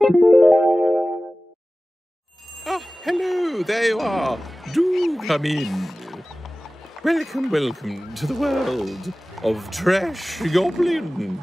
Ah, hello, there you are. Do come in. Welcome, welcome to the world of Trash Goblin.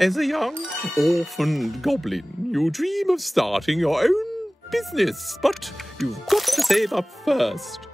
As a young orphaned goblin, you dream of starting your own business, but you've got to save up first.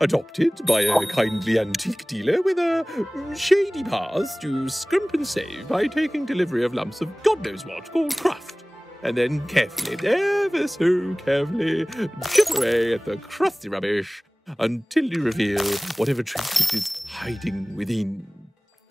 Adopted by a kindly antique dealer with a shady past, you scrimp and save by taking delivery of lumps of God knows what called cruft and then carefully, ever so carefully, chip away at the crusty rubbish until you reveal whatever trinket is hiding within.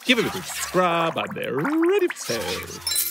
Give them a good scrub and they're ready for sale.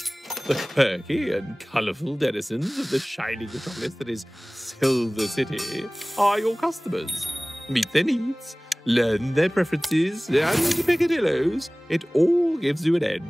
The perky and colourful denizens of the shining metropolis that is Silver City are your customers. Meet their needs, learn their preferences, and peccadillos. It all gives you an edge.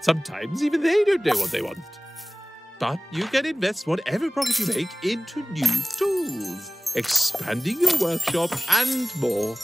Sometimes even they don't know what they want. But you can invest whatever profit you make into new tools, expanding your workshop and more.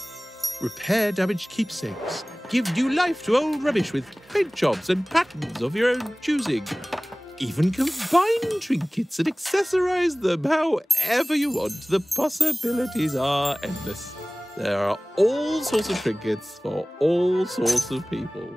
Repair damaged keepsakes, give new life to old rubbish with paint jobs and patterns of your own choosing. Even combine trinkets and accessorize them however you want. The possibilities are endless. There are all sorts of trinkets for all sorts of people.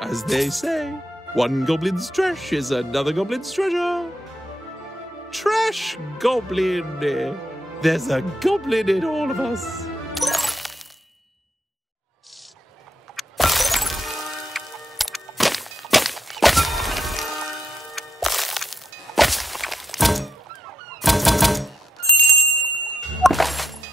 As they say, one goblin's trash is another goblin's treasure. Trash goblin. There's a goblin in all of us.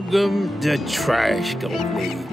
Welcome to Trash Goblin.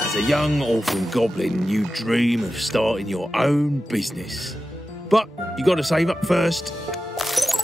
As a young orphan goblin, you dream of starting your own business. But you gotta save up first.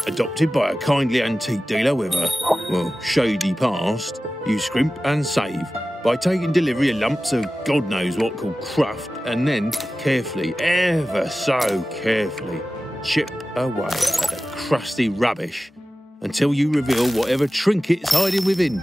Adopted by a kindly antique dealer with a, well, shady past, you scrimp and save by taking delivery of lumps of God knows what called cruft and then carefully, ever so carefully, chip away at the crusty rubbish until you reveal whatever trinket's hiding within.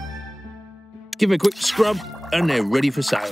Give them a quick scrub and they're ready for sale.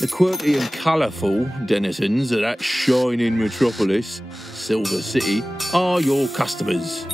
The quirky and colourful denizens of that shining metropolis, Silver City, are your customers.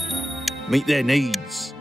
Meet their needs,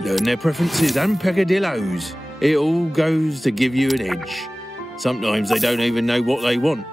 learn their preferences and peccadillos. It all goes to give you an edge. Sometimes they don't even know what they want.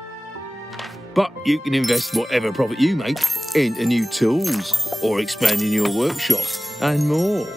But you can invest whatever profit you make into new tools or expanding your workshop and more.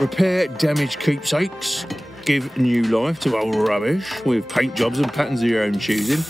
Repair damaged keepsakes, give new life to old rubbish with paint jobs and patterns of your own choosing.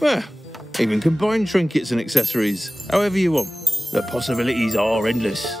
Well, even combine trinkets and accessories however you want. The possibilities are endless.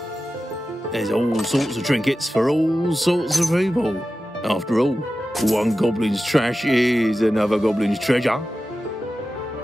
There's all sorts of trinkets for all sorts of people. After all, one goblin's trash is another goblin's treasure.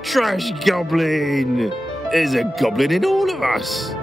Trash Goblin! There's a goblin in all of us.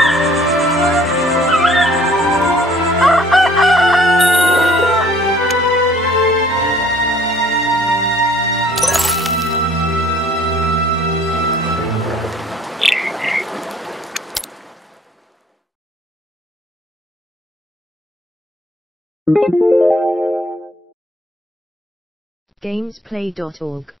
Gamezplay.org